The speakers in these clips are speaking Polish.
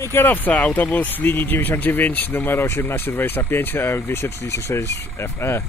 No I kierowca, autobus linii 99 numer 1825 L236 FE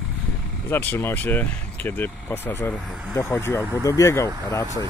zatrzymał się, kiedy pasażer dochodził albo dobiegał raczej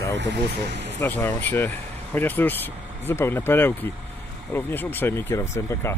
do autobusu. Zdarzają się, chociaż to już zupełne perełki, również uprzejmi kierowcy MPK.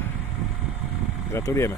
Gratulujemy.